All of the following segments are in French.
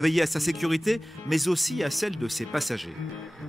veiller à sa sécurité, mais aussi à celle de ses passagers.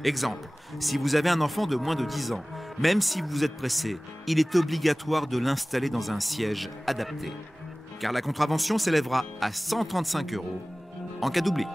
Exemple, si vous avez un enfant de moins de 10 ans, même si vous êtes pressé, il est obligatoire de l'installer dans un siège adapté. Car la contravention s'élèvera à 135 euros en cas d'oubli.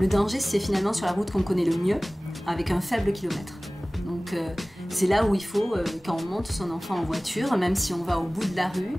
Le danger, c'est finalement sur la route qu'on connaît le mieux, avec un faible kilomètre. Donc euh, c'est là où il faut, euh, quand on monte son enfant en voiture, même si on va au bout de la rue,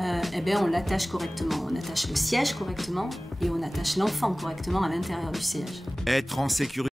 euh, eh bien, on l'attache correctement. On attache le siège correctement et on attache l'enfant correctement à l'intérieur du siège. Être en sécurité